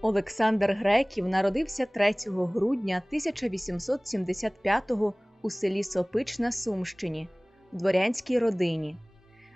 Олександр Греків народився 3 грудня 1875-го у селі Сопич на Сумщині в дворянській родині.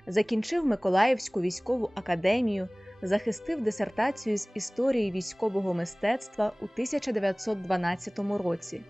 Закінчив Миколаївську військову академію, захистив дисертацію з історії військового мистецтва у 1912 році.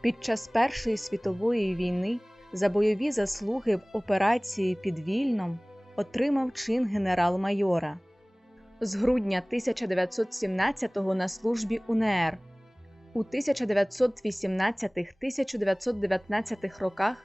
Під час Першої світової війни за бойові заслуги в операції під Вільном отримав чин генерал-майора. З грудня 1917-го на службі УНР. У 1918-1919 роках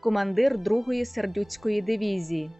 командир 2-ї сердюцької дивізії,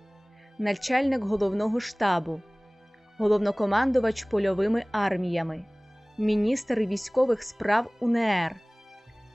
начальник головного штабу, головнокомандувач польовими арміями, міністр військових справ УНР,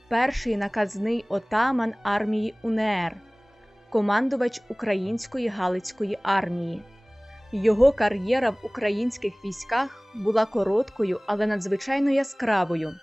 перший наказний отаман армії УНР, командувач Української Галицької армії. Його кар'єра в українських військах була короткою, але надзвичайно яскравою.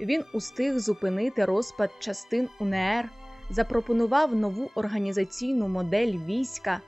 Він устиг зупинити розпад частин УНР, запропонував нову організаційну модель війська,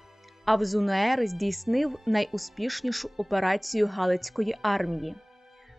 а в ЗУНР здійснив найуспішнішу операцію Галицької армії.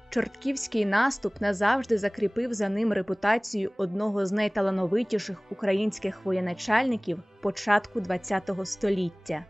Чортківський наступ назавжди закріпив за ним репутацію одного з найталановитіших українських воєначальників початку ХХ століття.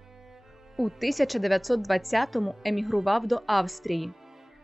У 1920-му емігрував до Австрії.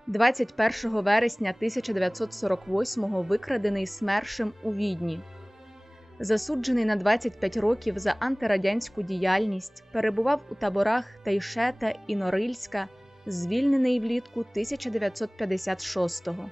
21 вересня 1948-го викрадений смершем у Відні. Засуджений на 25 років за антирадянську діяльність, перебував у таборах Тайшета і Норильська, звільнений влітку 1956-го.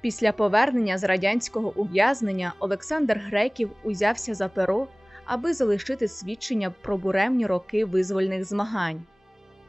Після повернення з радянського ув'язнення Олександр Греків узявся за перо аби залишити свідчення про буремні роки визвольних змагань.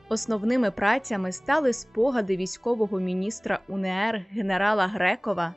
Основними працями стали спогади військового міністра УНР генерала Грекова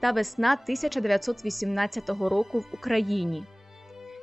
та весна 1918 року в Україні.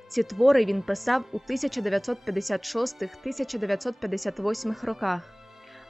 Ці твори він писав у 1956-1958 роках,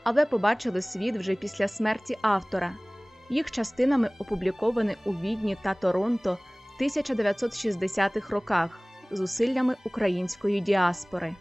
але побачили світ вже після смерті автора. Їх частинами опубліковані у Відні та Торонто в 1960-х роках зусиллями української діаспори.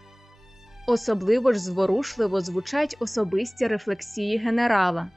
Особливо ж зворушливо звучать особисті рефлексії генерала.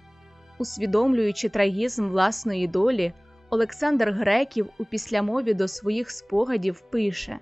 Усвідомлюючи трагізм власної долі, Олександр Греків у післямові до своїх спогадів пише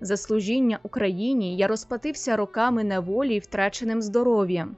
За служіння Україні я розплатився роками неволі й втраченим здоров'ям,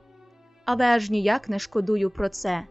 але аж ніяк не шкодую про це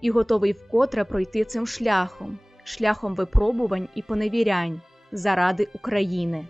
і готовий вкотре пройти цим шляхом, шляхом випробувань і поневірянь заради України.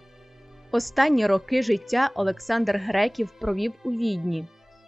Останні роки життя Олександр Греків провів у відні,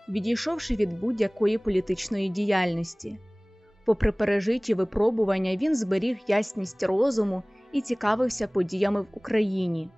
відійшовши від будь-якої політичної діяльності. Попри пережиті випробування, він зберіг ясність розуму і цікавився подіями в Україні.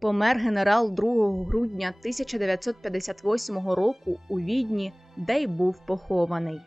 Помер генерал 2 грудня 1958 року у відні, де й був похований.